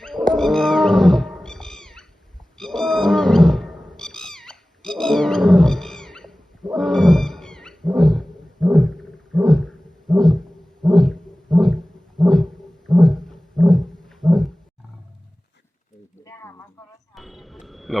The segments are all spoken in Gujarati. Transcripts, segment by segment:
લો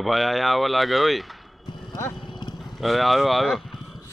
ભાઈ અહીંયા આવો લાગે હોય. અરે આવ્યો આવ્યો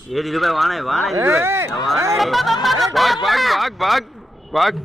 એ દીધુભાઈ વાણે વાણે દીધુભાઈ ભાગ ભાગ ભાગ ભાગ ભાગ.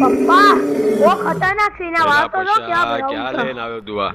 પપ્પા. બહુ ખતરનાક સીન વાળતો તો ક્યાં ક્યાં ભરાવું આવ્યો તું આ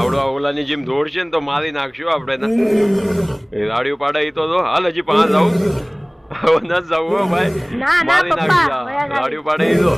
આવડો ઓલાની જેમ દોડશે ને તો મારી નાખશું આપણે ને. એ રાડિયું પાડે ઈ તો હાલ હજી પાંચ આવું. ન જવું ભાઈ. ના, ના, પપ્પા. રાડિયું પાડે ઈ તો.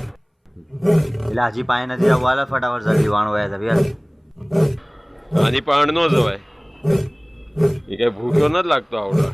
એટલે હજી પાસે નથી આવું. હાલે ફટાફટ જલ્દી વાણ વાય હતા યાર આની પાણ નો જવાય. એ કઈ ભૂખ્યો નથી લાગતો આવડો.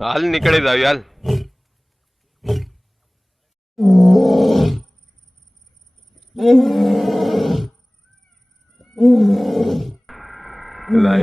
હાલ નીકળી જાવ હાલ. એટલે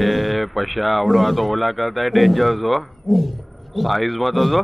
એ પછી આવડો આ તો ઓલા કરતા ડેન્જર છો સાઈઝમાં તો જો.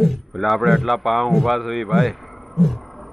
એટલે આપણે એટલા પાઉં ઊભા થઈ ભાઈ.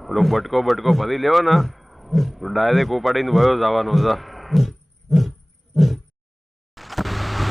પેલો બટકો બટકો ભરી લેવો ને, તો ડાયરેક્ટ ઉપાડીને વયો જવાનો છે.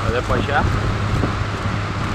અરે પછા,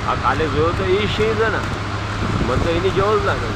આ કાલે જોયો તો એ શી છે ને. મને તો એની જેવો જ લાગે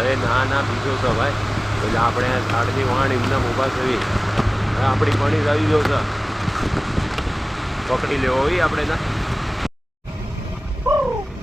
અરે ના ના, બીજો છે ભાઈ. એટલે આપણે આ ઝાડની વાણ એમના ઊભા થવી આપણી પાણી આવી ગયો છે. પકડી લેવો હોય આપણે ના.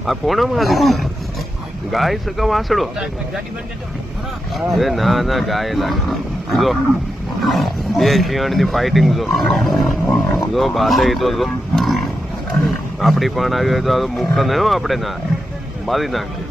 આ કોણ ગાય કે વાસડો અરે ના ના, ગાય લાગે જો, બે શિયાળની ફાઇટિંગ જો. જો, બાદે તો જો. આપણી પણ આવી હોય તો મુક્ત નહીં આપણે ના. મારી નાખે.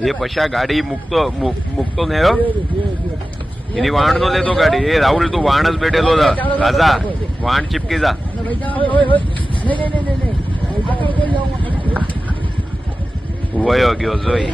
એ પછા ગાડી મૂકતો મૂક- મૂકતો ને હો. એની વાણ નો લેતો ગાડી. એ રાહુલ તું વાણ જ બેઠેલો રાજા વાણ ચીપકી જા. વયો ગયો જોઈ.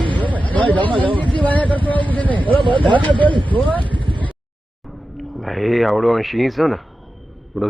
ભાઈ આવડો સિંહ છે ને.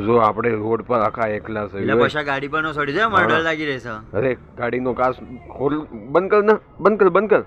જો આપણે રોડ પર આખા એકલા છે એટલે પછી આ ગાડી પર નો સડી જાય મર્ડર લાગી રહેશે. અરે ગાડીનો કાચ ખોલ બંધ કર ને બંધ કર બંધ કર.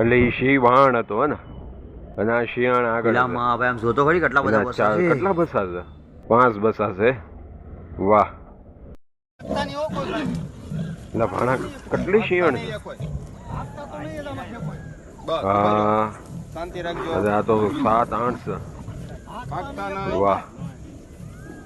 એટલે એ સિંહ વાહણ હતો ને. અને આ શિયાળ આગળમાં ભાઈ આમ જોતો ખરી કેટલા બધા બસા છે. કેટલા બસા છે? પાંચ બસા છે. વાહ. એટલે ભાણા કેટલી શિયાળ છે? હા. શાંતિ રાખજો. અને આ તો સાત આઠ છે. વાહ.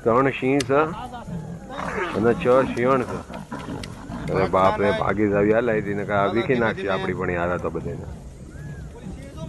ત્રણ સિંહ છે અને છ શિયાળ છે. અરે બાપ રે ભાગી જાવી હાલ આવી ને કા વીખી નાખશે આપણી પણ યાર તો બધાને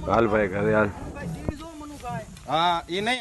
હાલ ભાઈ ઘરે હાલ. હા એ નહીં.